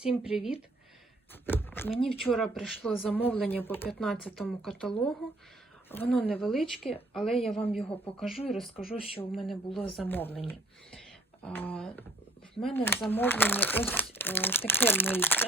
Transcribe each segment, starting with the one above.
Всім привіт! Мені вчора прийшло замовлення по 15-му каталогу. Воно невеличке, але я вам його покажу і розкажу, що в мене було замовлення. В мене в замовленні ось е, таке мильце.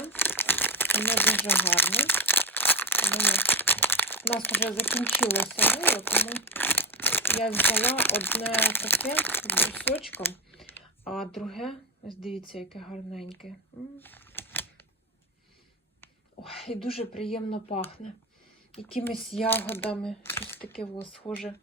Воно дуже гарне. У нас вже закінчилося мило, тому я взяла одне таке з а друге, ось дивіться, яке гарненьке. М. Ой, і дуже приємно пахне. Якимись ягодами, щось таке о, схоже.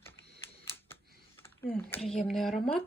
М, Приємний аромат.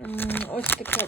М, Ось таке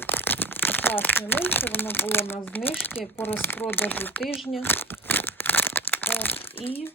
класне мильце, воно було на знижці по розпродажу тижня. От, і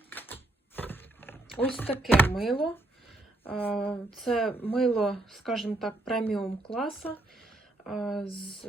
ось таке мило. Це мило, скажімо так, преміум класа з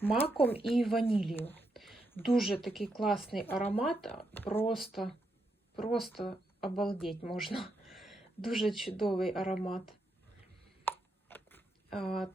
маком і ванілію. Дуже такий класний аромат, просто, просто обалдеть можна. Дуже чудовий аромат.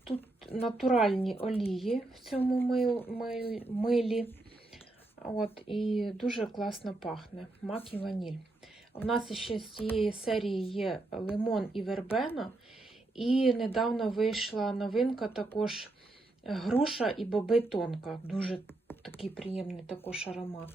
Тут натуральні олії в цьому мил, мил- милі. От, і дуже класно пахне. Мак і ваніль. У нас ще з цієї серії є лимон і вербена. І недавно вийшла новинка також груша і боби тонка. Дуже такий приємний також аромат.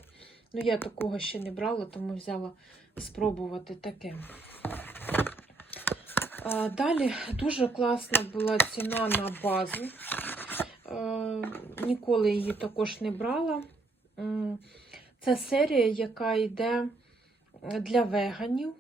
Ну, я такого ще не брала, тому взяла спробувати таке. Далі дуже класна була ціна на базу. Ніколи її також не брала. Це серія, яка йде для веганів.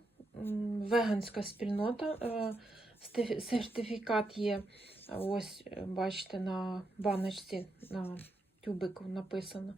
Веганська спільнота. Е, Сертифікат є. Ось, е, бачите, на баночці, на тюбику написано.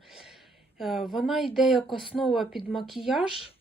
Е, Вона йде як основа під макіяж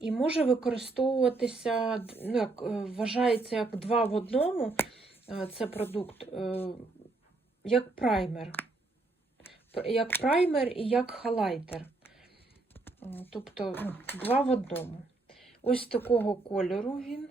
і може використовуватися, ну, як, е, вважається як два в одному. Це продукт як праймер. Як праймер і як халайтер. Тобто ну, два в одному. Ось такого кольору він.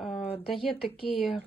Е, Дає такий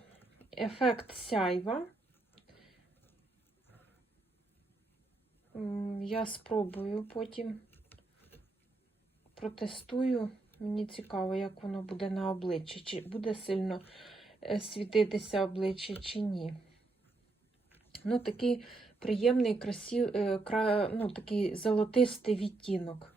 ефект сяйва. Я спробую потім протестую. Мені цікаво, як воно буде на обличчі, чи буде сильно е, світитися обличчя, чи ні. Ну, такий приємний, красив, е, ну, такий золотистий відтінок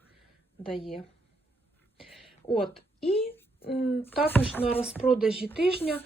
дає. От. І також на розпродажі тижня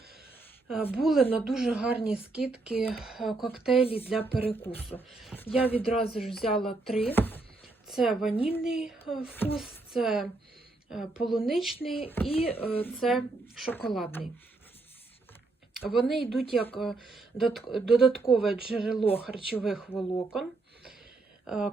е, були на дуже гарні скидки е, коктейлі для перекусу. Я відразу ж взяла три. Це ванільний е, вкус, це полуничний і це шоколадний. Вони йдуть як додаткове джерело харчових волокон,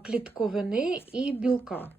клітковини і білка.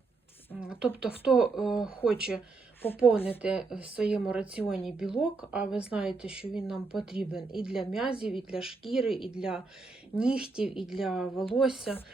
Тобто, хто хоче поповнити в своєму раціоні білок, а ви знаєте, що він нам потрібен і для м'язів, і для шкіри, і для нігтів, і для волосся.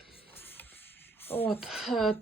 От, е,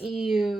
і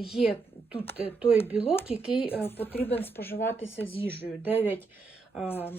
є тут е, той білок, який е, потрібен споживатися з їжею. 9 е,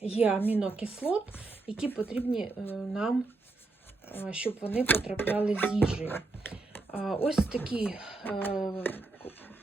є амінокислот, які потрібні нам, щоб вони потрапляли з їжею. Ось такі е,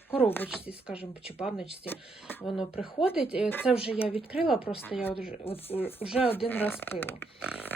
коробочці, скажімо, чи баночці воно приходить. Е, Це вже я відкрила, просто я вже- один раз пила.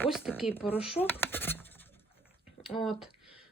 Ось такий порошок. От.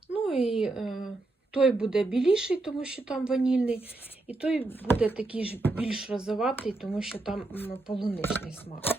Ну і е, той буде біліший, тому що там ванільний, і той буде такий ж більш розоватий, тому що там полуничний смак.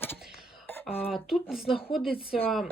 Тут знаходиться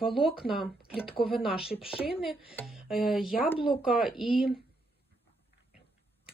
волокна, клітковина шипшини, е, яблука і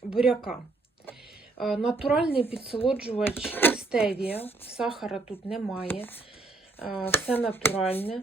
буряка. Е, Натуральний підсолоджувач стевія, сахара тут немає, е, все натуральне.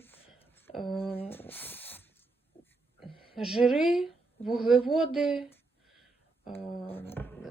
Жири, вуглеводи,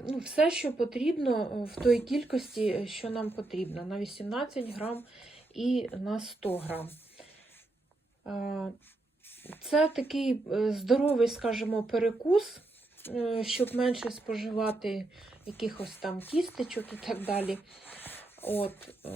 ну, все, що потрібно в той кількості, що нам потрібно, на 18 грам і на 100 грам. Е, Це такий е, здоровий, скажімо, перекус, е, щоб менше споживати якихось там тістечок і так далі. От, е,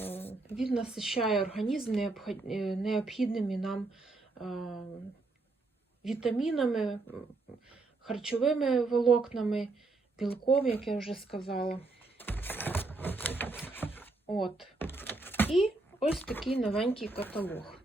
він насищає організм е, необхідними нам е, вітамінами, харчовими волокнами, білком, як я вже сказала. От. І ось такий новенький каталог.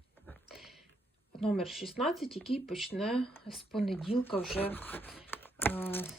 Номер 16, який почне з понеділка вже е,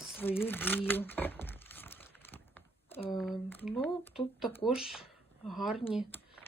свою дію. Е, ну, тут також гарні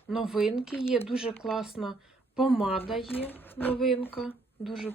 новинки є, дуже класна помада є новинка, дуже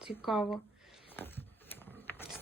цікаво.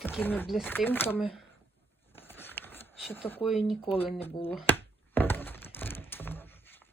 Такими блистинками. Ще такої ніколи не було.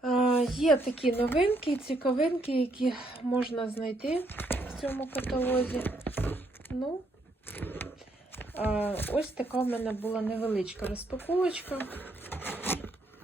Е, Є такі новинки, цікавинки, які можна знайти в цьому каталозі. Ну, е, ось така в мене була невеличка розпаковочка.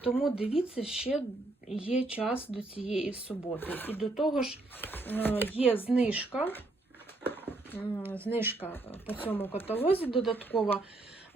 Тому дивіться, ще є час до цієї суботи. І до того ж е, є знижка. Знижка по цьому каталозі додаткова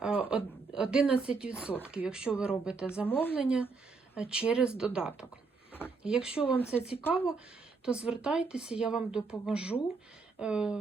е, 11%, якщо ви робите замовлення е, через додаток. Якщо вам це цікаво, то звертайтеся, я вам допоможу. Е,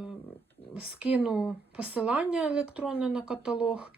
Скину посилання електронне на каталог.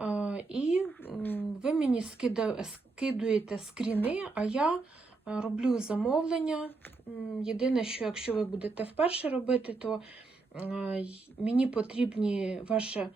Е, І ви мені скидуєте скріни, а я е, роблю замовлення. Єдине, що якщо ви будете вперше робити, то е, мені потрібні ваше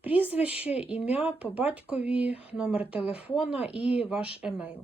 прізвище, ім'я по батькові, номер телефона і ваш емейл.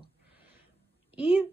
І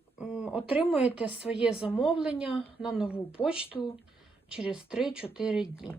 отримуєте своє замовлення на нову почту через 3-4 дні.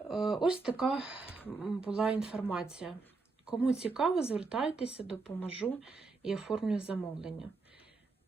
Е, Ось така була інформація. Кому цікаво, звертайтеся, допоможу і оформлю замовлення.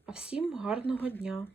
А всім гарного дня!